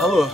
Alô?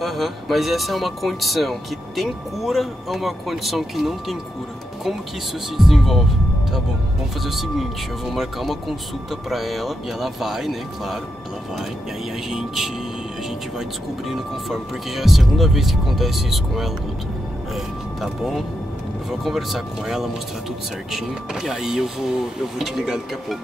Aham, mas essa é uma condição que tem cura ou uma condição que não tem cura? Como que isso se desenvolve? Tá bom, vamos fazer o seguinte, eu vou marcar uma consulta pra ela e ela vai, né, claro, ela vai. E aí a gente a gente vai descobrindo conforme, porque já é a segunda vez que acontece isso com ela, doutor. É, tá bom? Eu vou conversar com ela, mostrar tudo certinho. E aí eu vou, eu vou te ligar daqui a pouco.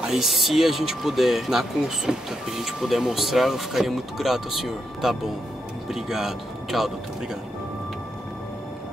Aí se a gente puder, na consulta, a gente puder mostrar, eu ficaria muito grato ao senhor. Tá bom. Obrigado. Tchau, doutor. Obrigado.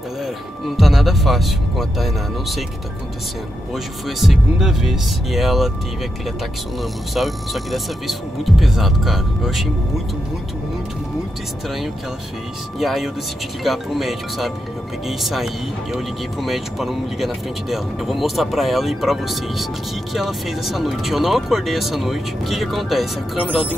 Galera, não tá nada fácil com a Tainá, não sei o que tá acontecendo. Hoje foi a segunda vez que ela teve aquele ataque sonâmbulo, sabe? Só que dessa vez foi muito pesado, cara. Eu achei muito, muito, muito, muito estranho o que ela fez. E aí eu decidi ligar pro médico, sabe? Eu peguei e saí e eu liguei pro médico para não me ligar na frente dela. Eu vou mostrar pra ela e pra vocês o que que ela fez essa noite. Eu não acordei essa noite. O que que acontece? A câmera ela tem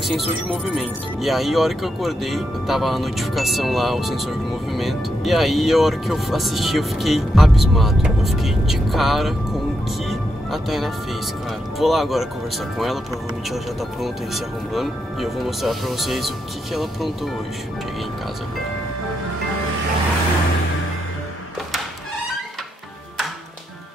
sensor de movimento. E aí a hora que eu acordei, tava a notificação lá, o sensor de movimento. E aí a hora que eu assisti, eu fiquei abismado. Eu fiquei de cara com o que a Tainá fez, cara. Vou lá agora conversar com ela, provavelmente ela já tá pronta e se arrumando. E eu vou mostrar pra vocês o que, que ela aprontou hoje. Cheguei em casa agora.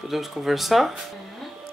Podemos conversar?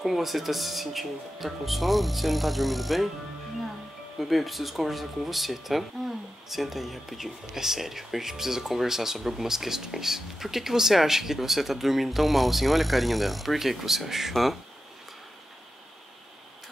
Como você está se sentindo? Tá com sono? Você não tá dormindo bem? Não. Meu bem, eu preciso conversar com você, tá? Hum. Senta aí rapidinho. É sério. A gente precisa conversar sobre algumas questões. Por que, que você acha que você tá dormindo tão mal assim? Olha a carinha dela. Por que, que você acha? Hã?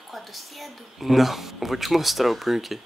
Acordo cedo? Não. Eu vou te mostrar o porquê.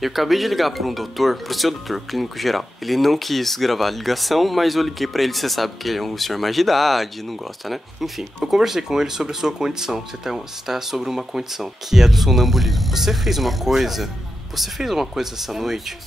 Eu acabei de ligar para um doutor, pro seu doutor clínico geral. Ele não quis gravar a ligação, mas eu liguei para ele. Você sabe que ele é um senhor mais de idade, não gosta, né? Enfim, eu conversei com ele sobre a sua condição. Você tá, você tá sobre uma condição que é do sonambulismo. Você fez uma coisa. Você fez uma coisa essa noite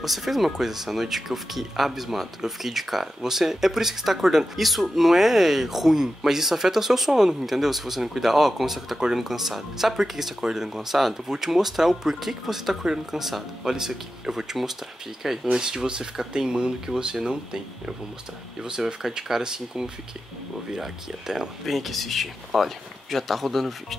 você fez uma coisa essa noite que eu fiquei abismado. Eu fiquei de cara. Você. É por isso que você tá acordando. Isso não é ruim, mas isso afeta o seu sono, entendeu? Se você não cuidar. Ó, como você tá acordando cansado. Sabe por que você tá acordando cansado? Eu vou te mostrar o porquê que você tá acordando cansado. Olha isso aqui. Eu vou te mostrar. Fica aí. Antes de você ficar teimando que você não tem. Eu vou mostrar. E você vai ficar de cara assim como eu fiquei. Vou virar aqui a tela. Vem aqui assistir. Olha. Já tá rodando o vídeo,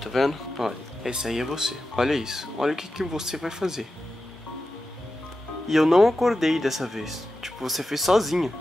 tá vendo? Olha. Esse aí é você. Olha isso. Olha o que, que você vai fazer. E eu não acordei dessa vez. Tipo, você fez sozinha.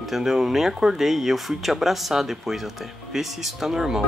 Entendeu? Eu nem acordei e eu fui te abraçar depois até. Ver se isso tá normal.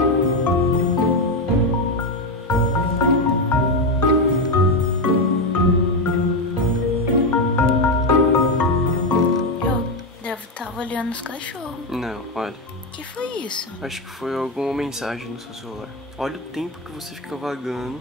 Isso? Acho que foi alguma mensagem no seu celular. Olha o tempo que você fica vagando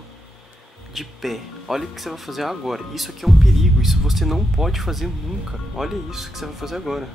de pé. Olha o que você vai fazer agora. Isso aqui é um perigo. Isso você não pode fazer nunca. Olha isso que você vai fazer agora.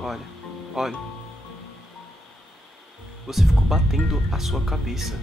Olha, olha. Você ficou batendo a sua cabeça.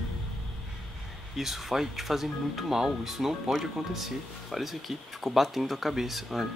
Isso vai te fazer muito mal. Isso não pode acontecer. Olha isso aqui. Ficou batendo a cabeça. Olha.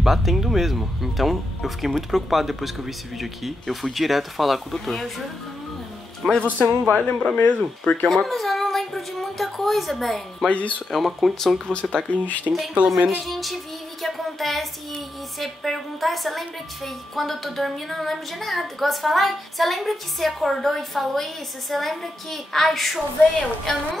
Batendo mesmo. Então, eu fiquei muito preocupado depois que eu vi esse vídeo aqui. Eu fui direto falar com o doutor. Eu juro que eu não lembro. Mas você não vai lembrar mesmo, porque é uma Mas eu não lembro de muita coisa, Ben. Mas isso é uma condição que você tá que a gente tem que Tem pelo coisa menos que a gente vive, que acontece e, e você perguntar, você lembra que fez? Quando eu tô dormindo, eu não lembro de nada. Igual você fala, ai, você lembra que você acordou e falou isso? Você lembra que, ai, choveu? Eu não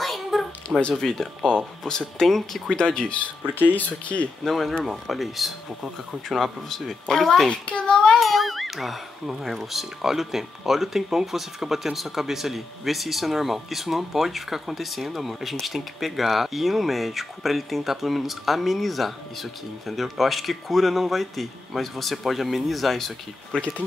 lembro. Mas ô vida, ó, você tem que cuidar disso, porque isso aqui não é normal. Olha isso. Vou colocar continuar pra você ver. Olha eu o tempo. acho que não é eu. Ah, não é você. Olha o tempo. Olha o tempão que você fica batendo sua cabeça ali. Vê se isso é normal. Isso não pode ficar acontecendo, amor. A gente tem que pegar e ir no médico pra ele tentar pelo menos amenizar isso aqui, entendeu? Eu acho que cura não vai ter, mas você pode amenizar isso aqui. Porque tem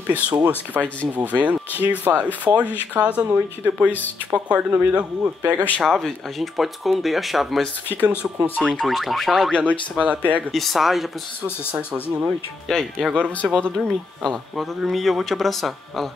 pessoas que vai desenvolvendo que vai, foge de casa à noite e depois, tipo, acorda no meio da rua. Pega a chave, a gente pode esconder a chave, mas fica no seu consciente onde tá a chave e à noite você vai lá, pega e sai. Já pensou se você sai sozinho à noite? E aí? E agora você volta a dormir. Olha lá, volta a dormir e eu vou te abraçar. Olha lá.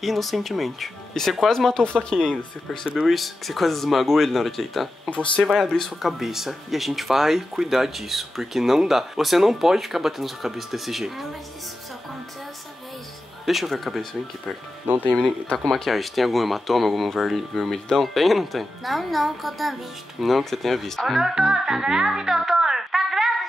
Inocentemente. E você quase matou o Flaquinho ainda, você percebeu isso? Que você quase esmagou ele na hora de deitar? Você vai abrir sua cabeça e a gente vai cuidar disso, porque não dá. Você não pode ficar batendo sua cabeça desse jeito. Não, mas isso só aconteceu essa vez. Deixa eu ver a cabeça, vem aqui perto. Não tem. nem- Tá com maquiagem. Tem algum hematoma, algum ver- vermelhidão? Tem ou não tem? Não, não, que eu tenha visto. Não que você tenha visto. Ô, doutor, tá grave, doutor? Tá grave a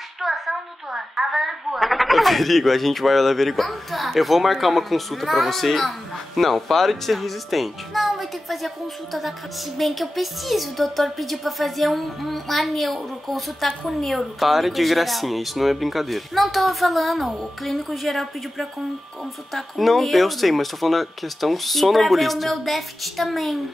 situação, doutor? A vergonha. Averigua, a gente vai averiguar. Não tá. Eu vou marcar uma consulta pra Não, você. não, não. Não, para de ser resistente. Não, vai ter que fazer a consulta da casa. Se bem que eu preciso. O doutor pediu pra fazer um, um, uma neuro, consultar com o neuro. Para de geral. gracinha, isso não é brincadeira. Não tô falando, o clínico geral pediu pra con- consultar com o Não, neuro. eu sei, mas tô falando da questão E pra ver sonambulista. o meu déficit também.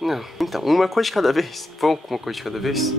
Não. Então, uma coisa de cada vez. Vamos com uma coisa de cada vez?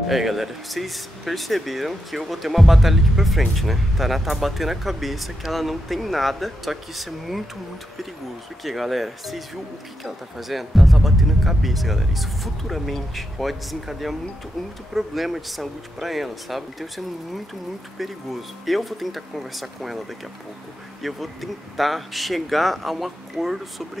É, galera, vocês perceberam que eu vou ter uma batalha aqui pra frente, né? Tainá tá batendo a cabeça que ela não tem nada, só que isso é muito, muito perigoso. Porque, galera, vocês viram o que, que ela tá fazendo? Ela tá batendo a cabeça, galera. Isso futuramente pode desencadear muito, muito problema de saúde pra ela, sabe? Então isso é muito, muito perigoso. Eu vou tentar conversar com ela daqui a pouco e eu vou tentar chegar a um acordo sobre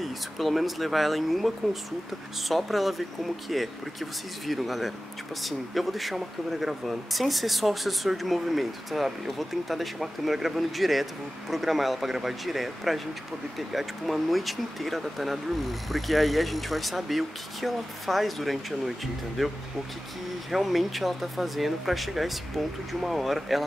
isso, pelo menos levar ela em uma consulta só pra ela ver como que é, porque vocês viram, galera. Tipo assim, eu vou deixar uma câmera gravando, sem ser só o sensor de movimento, sabe? Eu vou tentar deixar uma câmera gravando direto, vou programar ela pra gravar direto, pra gente poder pegar tipo uma noite inteira da Tainá dormindo, porque aí a gente vai saber o que que ela faz durante a noite, entendeu? O que que realmente ela tá fazendo pra chegar a esse ponto de uma hora ela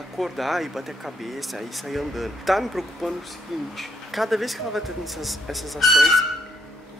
acordar e bater a cabeça e sair andando. Tá me preocupando o seguinte, cada vez que ela vai tendo essas, essas ações,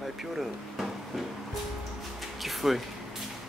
vai piorando. O que foi?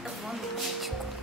Eu vou.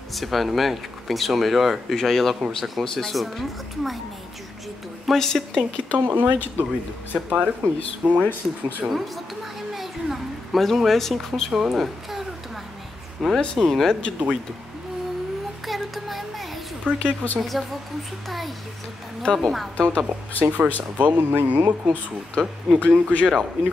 Você vai no médico? Pensou melhor? Eu já ia lá conversar com você Mas sobre. eu não vou tomar remédio de doido. Mas você tem que tomar. Não é de doido. Você para com isso. Não é assim que Eu funciona. não vou tomar remédio, não. Mas não é assim que funciona. Não quero tomar remédio. Não é assim, não é de doido. Não, não quero tomar remédio. Por que, que você não. Mas eu vou consultar aí. Eu vou estar Tá bom, normal. então tá bom. Sem forçar. Vamos nenhuma consulta no clínico geral. E no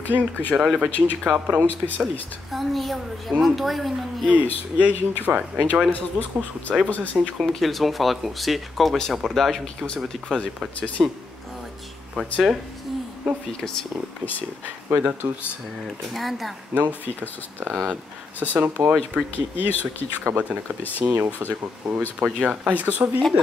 clínico geral ele vai te indicar pra um especialista. É o neuro. Já Um- mandou eu ir no neuro. Isso. E aí a gente vai. A gente vai nessas duas consultas. Aí você sente como que eles vão falar com você, qual vai ser a abordagem, o que, que você vai ter que fazer. Pode ser assim? Pode. Pode ser? Sim. Não fica assim, princesa. Vai dar tudo certo. Nada. Não fica assustado. Se você não pode, porque isso aqui de ficar batendo a cabecinha ou fazer qualquer coisa pode arriscar a sua É pra vida.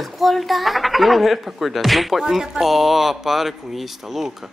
acordar. Não é pra acordar. Você não pode. Pra Ó, para com isso, tá louca?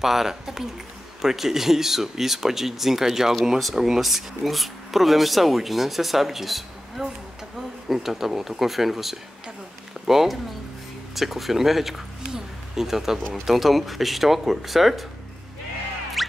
Para. Tá brincando. Porque isso, isso pode desencadear algumas, algumas, alguns problemas de saúde, né? Você sabe disso. Eu vou, tá bom? Então tá bom, tô confiando em você. Tá bom. Tá bom? Também confio. Você confia no médico? Sim. Então tá bom. Então tamo, a gente tem um acordo, certo?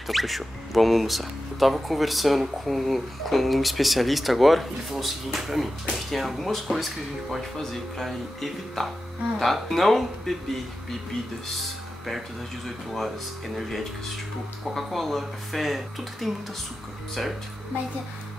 Então fechou. Vamos almoçar. Eu tava conversando com, com um especialista agora. Ele falou o seguinte pra mim: a gente tem algumas coisas que a gente pode fazer pra evitar, tá? Não beber bebidas perto das 18 horas energéticas, tipo Coca-Cola, café, tudo que tem muito açúcar, certo? Mas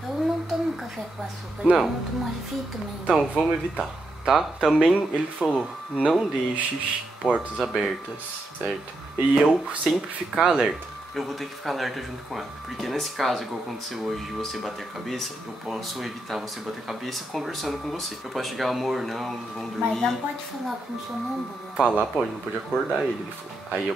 eu não tomo café com açúcar. Não. Eu não tomo refri também. Então, vamos evitar, tá? Também ele falou, não deixe portas abertas, certo? E eu sempre ficar alerta. Eu vou ter que ficar alerta junto com ela. Porque nesse caso, igual aconteceu hoje, de você bater a cabeça, eu posso evitar você bater a cabeça conversando com você. Eu posso chegar, amor, não, vamos dormir. Mas não pode falar com sonâmbulo. Falar pode, não pode acordar ele, ele falou. Aí eu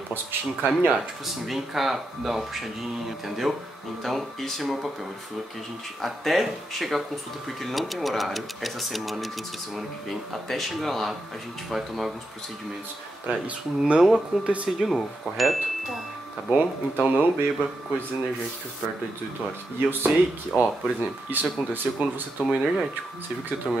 posso te encaminhar, tipo assim, vem cá, dá uma puxadinha, entendeu? Então, esse é o meu papel. Ele falou que a gente, até chegar a consulta, porque ele não tem horário, essa semana, ele tem semana que vem, até chegar lá, a gente vai tomar alguns procedimentos pra isso não acontecer de novo, correto? Tá. Tá bom? Então não beba coisas energéticas perto das 18 horas. E eu sei que, ó, por exemplo, isso aconteceu quando você tomou energético. Você viu que você tomou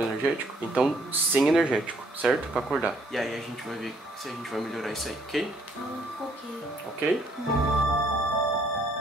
energético? Então, sem energético, certo? Pra acordar. E aí a gente vai ver se a gente vai melhorar isso aí, ok? Ok. Ok?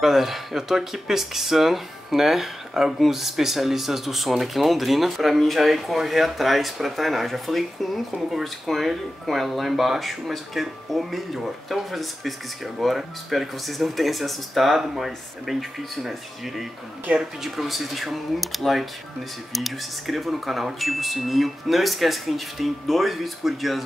Galera, eu tô aqui pesquisando, né, alguns especialistas do sono aqui em Londrina, pra mim já ir correr atrás pra Tainá. Já falei com um, como eu conversei com ele, com ela lá embaixo, mas eu quero o melhor. Então eu vou fazer essa pesquisa aqui agora. Espero que vocês não tenham se assustado, mas é bem difícil, né, esse direito. Quero pedir pra vocês deixarem muito like nesse vídeo, se inscreva no canal, ativa o sininho. Não esquece que a gente tem dois vídeos por dia às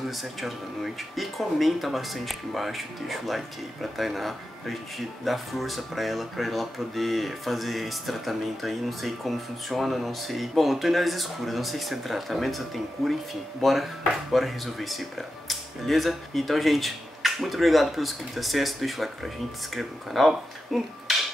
17 horas da noite. E comenta bastante aqui embaixo, deixa o like aí pra Tainá pra gente dar força pra ela, pra ela poder fazer esse tratamento aí. Não sei como funciona, não sei. Bom, eu tô indo às escuras, não sei se tem tratamento, se tem cura, enfim. Bora, bora resolver isso aí pra ela. Beleza? Então, gente, muito obrigado pelos inscritos acesso, deixa o like pra gente, se inscreva no canal. Um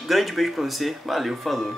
grande beijo pra você, valeu, falou.